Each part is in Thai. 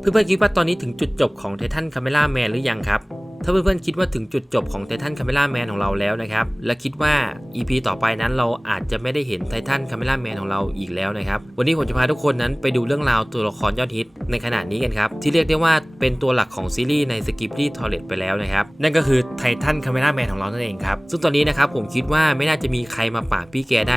เพื่อนๆคิดว่าตอนนี้ถึงจุดจบของไททันคาเมล่าแมนหรือยังครับ ถ้าเพื่อนๆคิดว่าถึงจุดจบของไททันคาเมล่าแมนของเราแล้วนะครับ และคิดว่า EP ต่อไปนั้นเราอาจจะไม่ได้เห็นไททันคาเมล่าแมนของเราอีกแล้วนะครับ วันนี้ผมจะพาทุกคนนั้นไปดูเรื่องราวตัวละครยอดฮิตในขณะนี้กันครับ ที่เรียกได้ว่าเป็นตัวหลักของซีรีส์ในสกิปปี้ทอร์เรตไปแล้วนะครับ นั่นก็คือไททันคาเมล่าแมนของเรานั่นเองครับ ซึ่งตอนนี้นะครับผมคิดว่าไม่น่าจะมีใครมาปราบพี่แกได้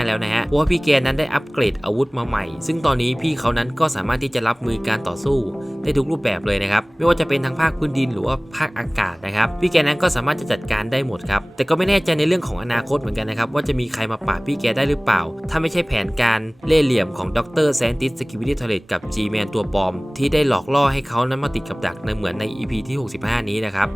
แล้วนะฮะเพราะว่าพี่แกนั้นได้อัปเกรดอาวุธมาใหม่ ซึ่งตอนนี้พี่เขานั้นก็สามารถที่จะรับมือการต่อสู้ได้ทุกรูปแบบเลยนะครับไม่ว่าจะเป็นทางภาคพื้นดินหรือว่าภาคอากาศนะครับพี่แกนั้นก็สามารถจะจัดการได้หมดครับแต่ก็ไม่แน่ใจในเรื่องของอนาคตเหมือนกันนะครับว่าจะมีใครมาปราบพี่แกได้หรือเปล่า ถ้าไม่ใช่แผนการเล่ห์เหลี่ยมของดรแซนติสสกิวิตี้ทอเลตกับ G-Man ตัวปลอม ที่ได้หลอกล่อให้เขานั้นมาติดกับดักในเหมือนใน EP ที่ 65 นี้นะครับ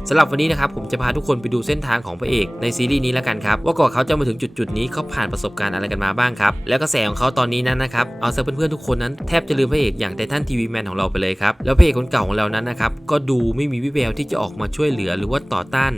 สำหรับวันนี้นะครับผมจะพาทุกคนไปดูเส้นทางของพระเอกในซีรีส์นี้แล้วกันครับว่าก่อนเขาจะมาถึงจุดจุดๆนี้เขาผ่านประสบการณ์อะไรกันมาบ้างครับแล้วกระแสของเขาตอนนี้นั้นนะครับเอาซะเพื่อนๆทุกคนนั้นแทบจะลืมพระเอกอย่างไททันทีวีแมนของเราไปเลยครับแล้วพระเอกคนเก่าของเรานั้นนะครับก็ดูไม่มีวิแววที่จะออกมาช่วยเหลือหรือว่าต่อต้าน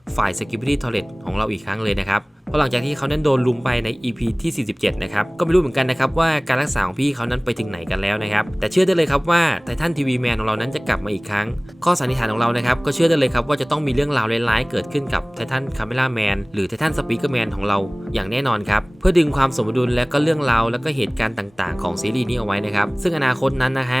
ฝ่าย Security t o i l e t ของเราอีกครั้งเลยนะครับเพราะหลังจากที่เขานั้นโดนลุมไปใน EP ที่ 47 นะครับ ก็ไม่รู้เหมือนกันนะครับว่าการรักษาของพี่เขานั้นไปถึงไหนกันแล้วนะครับ แต่เชื่อได้เลยครับว่าไททันทีวีแมนของเรานั้นจะกลับมาอีกครั้ง ข้อสันนิษฐานของเรานะครับ ก็เชื่อได้เลยครับว่าจะต้องมีเรื่องราวร้ายๆเกิดขึ้นกับไททันคาเมล่าแมนหรือไททันสปีกเกอร์แมนของเราอย่างแน่นอนครับ พื่อดึงความสมดุลและก็เรื่องราวแล้วก็เหตุการณ์ต่างๆ ของซีรีส์นี้เอาไว้นะครับซึ่งอนาคตนั้นนะฮะ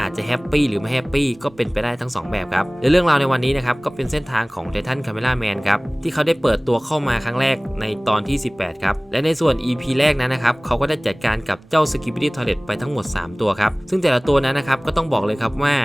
อาจจะแฮปปี้หรือไม่แฮปปี้ก็เป็นไปได้ทั้งสองแบบครับและเรื่องราวในวันนี้นะครับก็เป็นเส้นทางของไททันคาเมล่าแมนครับที่เขาได้เปิดตัวเข้ามาครั้งแรกในตอนที่ 18 ครับ และในส่วน EP แรกนั้นนะครับเขาก็ได้จัดการกับเจ้าสกิปปี้ทอร์เรตไปทั้งหมด 3 ตัวครับซึ่งแต่ละตัวนั้นนะครับก็ต้องบอกเลยครับว่า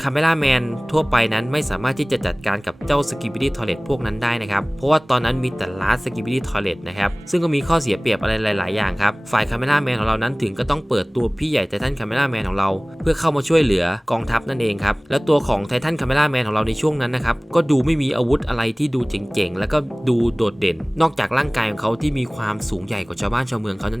คาเมล่าแมนทั่วไปนั้นไม่สามารถที่จะจัดการกับเจ้าสกิปปี้ทอร์เรตพวกนั้นได้นะครับ เพราะว่าตอนนั้นมีแต่ลาสสกิปปี้ทอร์เรตนะครับ ซึ่งก็มีข้อเสียเปรียบอะไรหลาย ๆ อย่างครับ ฝ่ายคาเมล่าแมนของเรานั้นถึงก็ต้องเปิดตัวพี่ใหญ่ไททันคาเมล่าแมนของเรา เพื่อเข้ามาช่วยเหลือกองทัพนั่นเองครับ และตัวของไททันคาเมล่าแมนของเราในช่วงนั้นนะครับ ก็ดูไม่มีอาวุธอะไรที่ดูเจ๋ง ๆ แล้วก็ดูโดดเด่น นอกจากร่างกายของเขาที่มีความสูงใหญ่กว่าชาวบ้านชาวเมืองเขานั่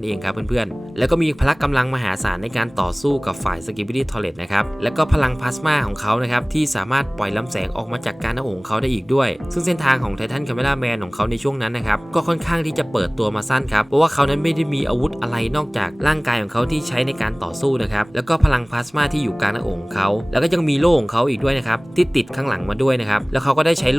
นเองครับเพื่อน ๆ แล้วก็มีพละกำลังมหาศาลในการต่อสู้กับฝ่ายสกิปปี้ทอเรตนะครับ แล้วก็พลังพลาสมาของเขานะครับที่สามารถปล่อยลำแสงออกมาจากการหน้าอกของเขาได้อีกด้วย ซึ่งเส้นทางของไททันคาเมล่าแมนของเขาในช่วงนั้นนะครับก็ค่อนข้างที่จะเปิดตัวมาสั้นครับเพราะว่าเขานั้นไม่ได้มีอาวุธอะไรนอกจากร่างกายของเขาที่ใช้ในการต่อสู้นะครับแล้วก็พลังพลาสมาที่อยู่กลางหน้าอกของเขา แล้วก็ยังมีโล่ของเขาอีกด้วยนะครับที่ติดข้างหลังมาด้วยนะครับแล้วเขาก็ได้ใช้โ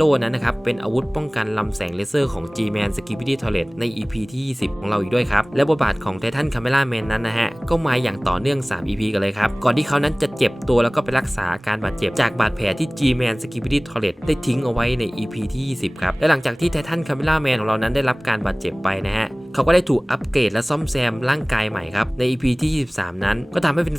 ล่นั้นนะครับเป็นอาวุธป้องกันลำแสงเลเซอร์ของ G-Man s k i p p y t o i l e t ใน EP ที่ 20 ของเราอีกด้วยครับและบทบาทของไททันคาเมล่าแมนนั้นนะฮะก็มาอย่างต่อเนื่อง 3 EP กันเลยครับก่อนที่เขานั้นจะเจ็บตัวแล้วก็ไปรักษาอาการบาดเจ็บจากบาดแผลที่ G-Man s k i p p y t o i l e t ได้ทิ้งเอาไว้ใน EP ที่ 20 ครับ และหลังจากที่ไททันคาเมล่าแมนของเรานั้นได้รับการบาดเจ็บไปนะฮะ เขาก็ได้ถูกอัปเกรดและซ่อมแซมร่างกายใหม่ครับ ใน EP ที่ 23 นั้น ก็ทำให้เป็น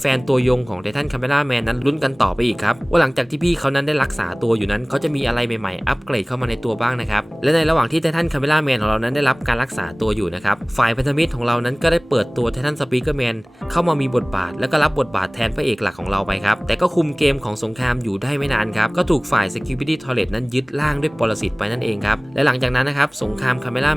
แฟนตัวยงของไททันคาเมล่าแมนนั้นลุ้นกันต่อไปอีกครับ ว่าหลังจากที่พี่เขานั้นได้รักษาตัวอยู่นั้นเขาจะมีอะไรใหม่ๆ อัปเกรดเข้ามาในตัวบ้างนะครับ และในระหว่างที่ไททันคาเมล่าแมนของเรานั้นได้รับการรักษาตัวอยู่นะครับ ฝ่ายพันธมิตรของเรานั้นก็ได้เปิดตัวไททันสปีกเกอร์แมนเข้ามามีบทบาท แล้วก็รับบทบาทแทนพระเอกหลักของเราไปครับ แต่ก็คุมเกมของสงครามอยู่ได้ไม่นานครับ ก็ถูกฝ่าย Security t o i l e t นั้นยึดร่างด้วยปรสิตไปนั่นเองครับ และหลังจากนั้นนะครับ สงครามคาเมล่า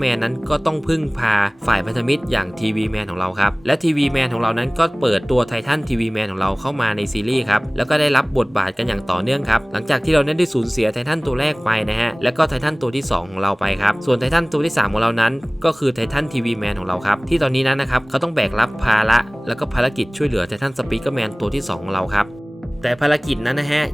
แมนนั้นก็ต้องพึ่งพาฝ่ายพันธมิตรอย่างทีวีแมนของเราครับ และทีวีแมนของเรานั้นก็เปิดตัวไททันทีวีแมนของเราเข้ามาในซีรีส์ครับ แล้วก็ได้รับบทบาทกันอย่างต่อเนื่องครับ หลังจากที่เรานั้นได้สูญเสียไททันตัวแรกไปนะฮะ แล้วก็ไททันตัวที่ 2 ของเราไปครับ ส่วนไททันตัวที่ 3 ของเรานั้น ก็คือไททันทีวีแมนของเราครับ ที่ตอนนี้นั้นนะครับเขาต้องแบกรับภาระ แล้วก็ภารกิจช่วยเหลือไททันสปีกเกอร์แมนตัวที่ 2 ของเราครับ แต่ภารกิจนั้นนะฮะ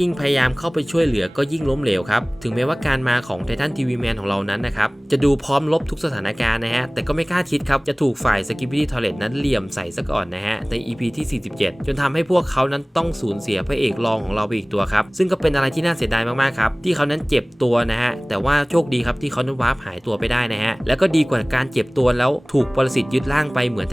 ยิ่งพยายามเข้าไปช่วยเหลือก็ยิ่งล้มเหลวครับ ถึงแม้ว่าการมาของไททันทีวีแมนของเรานั้นนะครับ จะดูพร้อมลบทุกสถานการณ์นะฮะ แต่ก็ไม่คาดคิดครับ จะถูกฝ่ายสกิปปี้ทอร์เรตนั้นเหลี่ยมใส่ซะก่อนนะฮะ ใน EP ที่ 47 จนทำให้พวกเขานั้นต้องสูญเสียพระเอกรองของเราไปอีกตัวครับ ซึ่งก็เป็นอะไรที่น่าเสียดายมากๆครับ ที่เขานั้นเจ็บตัวนะฮะ แต่ว่าโชคดีครับที่เขานั้นวาร์ปหายตัวไปได้นะฮะ แล้วก็ดีกว่าการเจ็บตัวแล้วถูกปรสิตยึดร่างไปเหมือนไท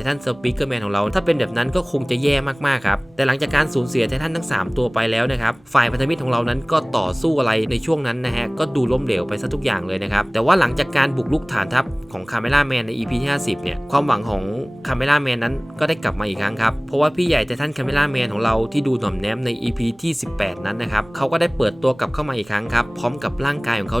ทันสปีกเกอร์แมนของเรา ถ้าเป็นแบบนั้นก็คงจะแย่มากๆครับ แต่หลังจากการสูญเสียไททันทั้ง 3ตัวไปแล้วนะครับ ฝ่ายพันธมิตรของเรานั้นก็ต่อสู้อะไรในช่วงนั้นนะฮะ ก็ดูล้มเหลวไปซะทุกอย่างเลยนะครับ แต่ว่าหลังจากการบุกลุกฐานทัพของคาเมล่าแมนใน EP ที่50 เนี่ย ความหวังของคาเมล่าแมนนั้นก็ได้กลับมาอีกครั้งครับ เพราะว่าพี่ใหญ่แต่ท่านคาเมล่าแมนของเราที่ดูหน่อมแนมใน EP ที่ 18 นั้นนะครับ เขาก็ได้เปิดตัวกลับเข้ามาอีกครั้งครับ พร้อมกับร่างกายของเขา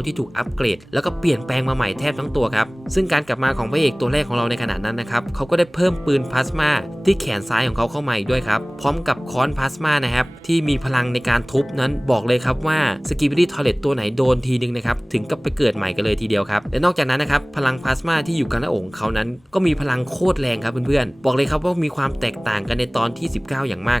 ที่ถูกอัปเกรด แล้วก็เปลี่ยนแปลงมาใหม่แทบทั้งตัวครับ ซึ่งการกลับมาของพระเอกตัวแรกของเราในขณะนั้นนะครับ เขาก็ได้เพิ่มปืนพลาสมาที่แขนซ้ายของเขาเข้ามาอีกด้วยครับ พร้อมกับค้อนพลาสมานะครับที่มีพลังในการทุบนั้นบอกเลยครับว่าสกิบิดี้ทอเลตตัวไหนโดนทีนึงนะครับถึงกับไปเกิดใหม่กันเลยทีเดียวครับและนอกจากนั้นนะครับพลังพลาสมาที่อยู่กลางหน้าอกของเขานั้น ก็มีพลังโคตรแรงครับเพื่อนๆบอกเลยครับว่ามีความแตกต่างกันในตอนที่ 19 อย่างมาก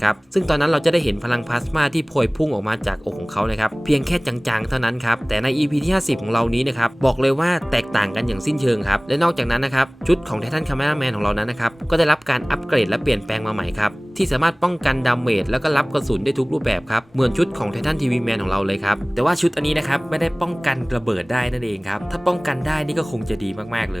ครับซึ่งตอนนั้นเราจะได้เห็นพลังพลาสมาที่พวยพุ่งออกมาจากอกของเขานะครับเพียงแค่จางๆเท่านั้นครับแต่ใน EP ที่ 50 ของเรานี้นะครับบอกเลยว่าแตกต่างกันอย่างสิ้นเชิงครับและนอกจากนั้นนะครับชุดของไททันคา m e ราแมนของเรานั้นนะครับก็ได้รับการอัปเกรดและเปลี่ยนแปลงมาใหม่ครับที่สามารถป้องกันดาเมจแล้วก็รับกระสุนได้ทุกรูปแบบครับเหมือนชุดของไททันทีวีแมนของเราเลยครับแต่ว่าชุดอันนี้นะครับไม่ได้ป้องกันระเบิดได้นั่นเองครับถ้าป้องกันได้นี่ก็คงจะดีมากๆเล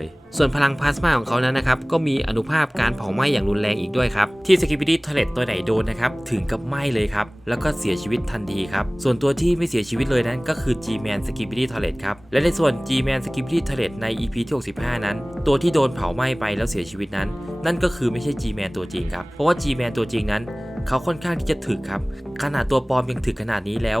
ย ส่วนพลังพลาสมาของเขานั้นนะครับก็มีอนุภาพการเผาไหม้อย่างรุนแรงอีกด้วยครับที่สกิป i ดี้ทเลตตัวไหนโดนนะครับถึงกับไหม้เลยครับแล้วก็เสียชีวิตทันทีครับส่วนตัวที่ไม่เสียชีวิตเลยนั้นก็คือ G-Man s k i p i d y t o i l e t ครับและในส่วน G-Man s k i p i d y t o i l e t ใน EP ที่65 นั้น ตัวที่โดนเผาไหม้ไปแล้วเสียชีวิตนั้น นั่นก็คือไม่ใช่ G-Man ตัวจริงครับเพราะว่า G-Man ตัวจริงนั้น เขาค่อนข้างที่จะถึกครับ ขนาดตัวปลอมยังถึกขนาดนี้แล้ว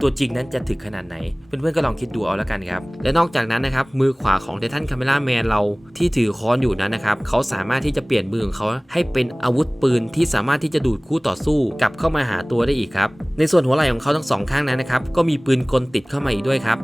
ตัวจริงนั้นจะถึกขนาดไหน เพื่อนๆก็ลองคิดดูเอาแล้วกันครับ และนอกจากนั้นนะครับ มือขวาของไททันคาเมล่าแมนเราที่ถือค้อนอยู่นั้นนะครับ เขาสามารถที่จะเปลี่ยนมือของเขาให้เป็นอาวุธปืนที่สามารถที่จะดูดคู่ต่อสู้กลับเข้ามาหาตัวได้อีกครับ ในส่วนหัวไหล่ของเขาทั้งสองข้างนั้นนะครับ ก็มีปืนกลติดเข้ามาอีกด้วยครับ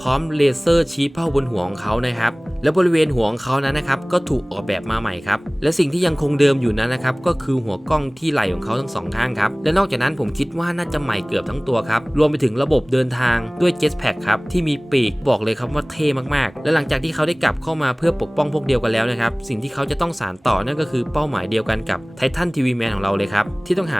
พร้อมเลเซอร์ชี้เป้าบนหัวของเขานะครับ และบริเวณหัวของเขานั้นนะครับก็ถูกออกแบบมาใหม่ครับ และสิ่งที่ยังคงเดิมอยู่นั้นนะครับก็คือหัวกล้องที่ไหล่ของเขาทั้งสองข้างครับ และนอกจากนั้นผมคิดว่าน่าจะใหม่เกือบทั้งตัวครับ รวมไปถึงระบบเดินทางด้วย Jetpack ครับที่มีปีกบอกเลยครับว่าเท่มากๆ และหลังจากที่เขาได้กลับเข้ามาเพื่อปกป้องพวกเดียวกันแล้วนะครับ สิ่งที่เขาจะต้องสานต่อนั่นก็คือเป้าหมายเดียวกันกับไททันทีวีแมนของเราเลยครับที่ต้องหา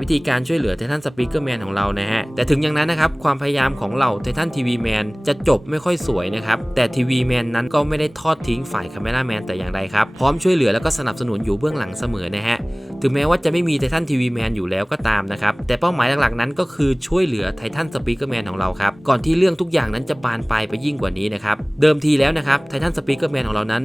วิธีการช่วยเหลือไททันสปีกเกอร์แมนของเรานะฮะแต่ถึงอย่างนั้นนะครับความพยายามของเราไททันทีวีแมนจะจบไม่ค่อยสวยนะครับ แต่ทีวีแมนนั้นก็ไม่ได้ทอดทิ้งฝ่ายคาเมล่าแมนแต่อย่างใดครับ พร้อมช่วยเหลือแล้วก็สนับสนุนอยู่เบื้องหลังเสมอนะฮะ ถึงแม้ว่าจะไม่มีไททันทีวีแมนอยู่แล้วก็ตามนะครับ แต่เป้าหมายหลักๆนั้นก็คือช่วยเหลือไททันสปีกเกอร์แมนของเราครับ ก่อนที่เรื่องทุกอย่างนั้นจะบานปลายไปยิ่งกว่านี้นะครับ เดิมทีแล้วนะครับไททันสปีกเกอร์แมนของเรานั้น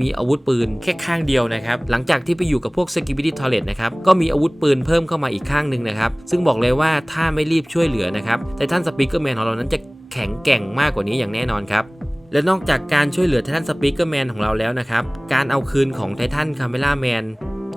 มีอาวุธปืนแค่ข้างเดียวนะครับ หลังจากที่ไปอยู่กับพวกสกิบิดี้ทอเลตนะครับ ก็มีอาวุธปืนเพิ่มเข้ามาอีกข้างหนึ่งนะครับ ซึ่งบอกเลยว่าถ้าไม่รีบช่วยเหลือนะครับไททันสปีกเกอร์แมนของเรานั้นจะ แข็งแกร่งมากกว่านี้อย่างแน่นอนครับและนอกจากการช่วยเหลือไททันสปีกเกอร์แมนของเราแล้วนะครับ การเอาคืนของไททันคาเมล่าแมน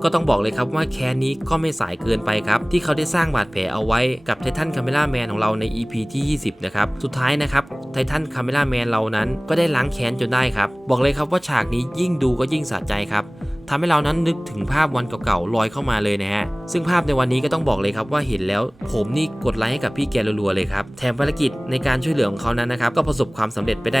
ก็ต้องบอกเลยครับว่าแค้นนี้ก็ไม่สายเกินไปครับ ที่เขาได้สร้างบาดแผลเอาไว้กับไททันคาเมล่าแมนของเราใน EP ที่ 20 นะครับ สุดท้ายนะครับไททันคาเมล่าแมนเรานั้นก็ได้ล้างแค้นจนได้ครับ บอกเลยครับว่าฉากนี้ยิ่งดูก็ยิ่งสะใจครับ ทำให้เรานั้นนึกถึงภาพวันเก่าๆลอยเข้ามาเลยนะฮะ ซึ่งภาพในวันนี้ก็ต้องบอกเลยครับว่าเห็นแล้ว ผมนี่กดไลค์ให้กับพี่แกรัวๆเลยครับ แถมภารกิจในการช่วยเหลือของเขานั้นนะครับ ก็ประสบความสำเร็จไปได้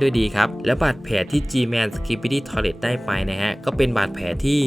ด้วยดีครับ และบาดแผลที่ G-Man s k i p p y d y Toilet ได้ไปนะฮะ ก็เป็นบาดแผลที่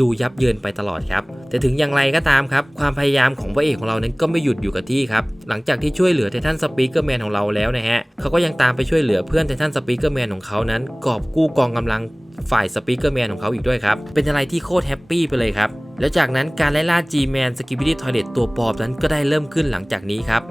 ดูยับเยินไปตลอดครับ แต่ถึงอย่างไรก็ตามครับ ความพยายามของพระเอกของเรานั้นก็ไม่หยุดอยู่กับที่ครับ หลังจากที่ช่วยเหลือไททันสปีกเกอร์แมนของเราแล้วนะฮะ เขาก็ยังตามไปช่วยเหลือเพื่อนไททันสปีกเกอร์แมนของเขานั้นกอบกู้กองกำลัง ฝ่ายสปีกเกอร์แมนของเขาอีกด้วยครับ เป็นอะไรที่โคตรแฮปปี้ไปเลยครับ แล้วจากนั้นการไล่ล่า G-Man s k i p p y d y Toilet ตัวปอบนั้นก็ได้เริ่มขึ้นหลังจากนี้ครับ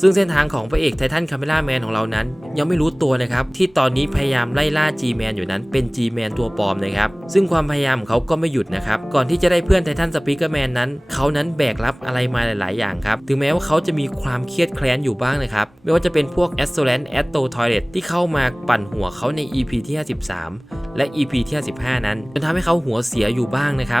ซึ่งเส้นทางของพระเอกไททันคาเมล่าแมนของเรานั้น ยังไม่รู้ตัวนะครับ ที่ตอนนี้พยายามไล่ล่า G-Man อยู่นั้นเป็น G-Man ตัวปลอมนะครับ ซึ่งความพยายามของเขาก็ไม่หยุดนะครับ ก่อนที่จะได้เพื่อนไททันสปีกเกอร์แมนนั้น เขานั้นแบกรับอะไรมาหลาย ๆ อย่างครับ ถึงแม้ว่าเขาจะมีความเครียดแค้นอยู่บ้างนะครับ ไม่ว่าจะเป็นพวก a s t o l a n t a s t o Toilet ที่เข้ามาปั่นหัวเขาใน EP ที่ 53 และ EP ที่ 55 นั้นจนทำให้เขาหัวเสียอยู่บ้างนะครั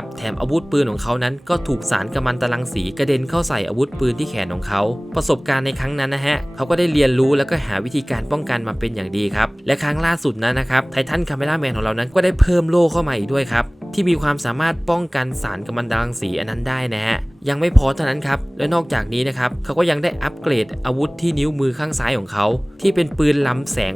บ แถมอาวุธปืนของเขานั้นก็ถูกสารกัมมันตรังสีกระเด็นเข้าใส่อาวุธปืนที่แขนของเขา ประสบการณ์ในครั้งนั้นนะฮะเขาก็ได้เรียนรู้แล้วก็หาวิธีการป้องกันมาเป็นอย่างดีครับและครั้งล่าสุดนั้นนะครับไททันคาเมล่าแมนของเรานั้นก็ได้เพิ่มโล่เข้ามาอีกด้วยครับที่มีความสามารถป้องกันสารกัมมันตรังสีอันนั้นได้นะฮะ ยังไม่พอเท่านั้นครับ และนอกจากนี้นะครับเขาก็ยังได้อัปเกรดอาวุธที่นิ้วมือข้างซ้ายของเขา ที่เป็นปืนลำแสง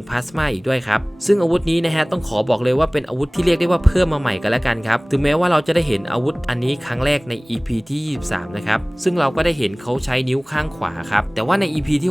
พลาสมาอีกด้วยครับ ซึ่งอาวุธนี้นะฮะต้องขอบอกเลยว่าเป็นอาวุธที่เรียกได้ว่าเพิ่มมาใหม่กันแล้วกันครับ ถึงแม้ว่าเราจะได้เห็นอาวุธอันนี้ครั้งแรกใน EP ที่ 23 นะครับ ซึ่งเราก็ได้เห็นเขาใช้นิ้วข้างขวาครับ แต่ว่าใน EP ที่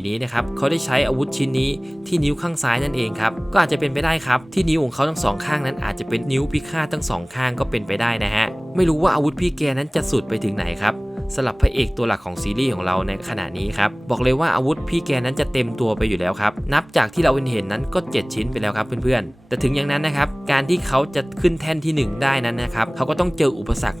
64 นี้นะครับเขาได้ใช้อาวุธชิ้นนี้ที่นิ้วข้างซ้ายนั่นเองครับ ก็อาจจะเป็นไปได้ครับที่นิ้วของเขาทั้งสองข้างนั้นอาจจะเป็นนิ้วพิฆาตทั้งสองข้างก็เป็นไปได้นะฮะ ไม่รู้ว่าอาวุธพี่แกนั้นจะสุดไปถึงไหนครับสลับพระเอกตัวหลักของซีรีส์ของเราในขณะนี้ครับบอกเลยว่าอาวุธพี่แกนั้นจะเต็มตัวไปอยู่แล้วครับนับจากที่เราเห็นนั้นก็ 7 ชิ้นไปแล้วครับเพื่อนๆ แต่ถึงอย่างนั้นนะครับการที่เขาจะขึ้นแท่นที่ 1 ได้นั้นนะครับเขาก็ต้องเจออุปสรรค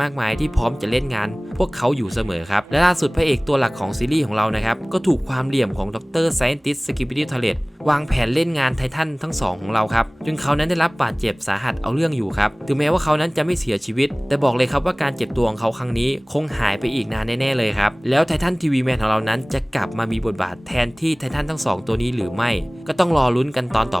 มากมายที่พร้อมจะเล่นงาน พวกเขาอยู่เสมอครับ และล่าสุดพระเอกตัวหลักของซีรีส์ของเรานะครับ ก็ถูกความเหลี่ยมของดรไซนติสสกิบิดี้ทเลตวางแผนเล่นงานไททันทั้งสองของเราครับ จนเขานั้นได้รับบาดเจ็บสาหัสเอาเรื่องอยู่ครับ ถึงแม้ว่าเขานั้นจะไม่เสียชีวิต แต่บอกเลยครับว่าการเจ็บตัวของเขาครั้งนี้คงหายไปอีกนานแน่ๆเลยครับ แล้วไททันทีวีแมนของเรานั้นจะกลับมามีบทบาทแทนที่ไททันทั้งสองตัวนี้หรือไม่ ก็ต้องรอลุ้นกันตอนต่อ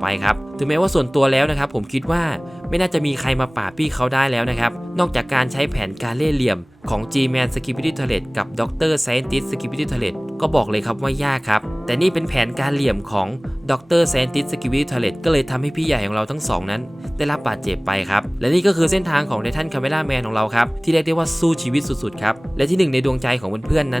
ไปครับ ถึงแม้ว่าส่วนตัวแล้วนะครับผมคิดว่าไม่น่าจะมีใครมาป่าพี่เขาได้แล้วนะครับ นอกจากการใช้แผนการเล่เหลี่ยมของ G-Man s k i p p i d y t o i l e t กับ Dr. Scientist s k i p p i d y t o i l e t ก็บอกเลยครับว่ายากครับ แต่นี่เป็นแผนการเหลี่ยมของ Dr. Scientist s k i p p i d y t o i l e t ก็เลยทำให้พี่ใหญ่ของเราทั้งสองนั้น ได้รับบาดเจ็บไปครับ และนี่ก็คือเส้นทางของไททันคาเมล่าแมนของเราครับ ที่เรียกได้ว่าสู้ชีวิตสุดๆครับ และที่หนึ่งในดวงใจของเพื่อนๆนั้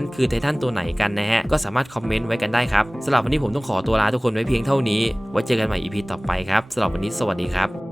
น คือไททันตัวไหนกันนะฮะก็สามารถคอมเมนต์ไว้กันได้ครับสำหรับวันนี้ผมต้องขอตัวลาทุกคนไว้เพียงเท่านี้ไว้เจอกันใหม่ EP ต่อไปครับสำหรับวันนี้สวัสดีครับ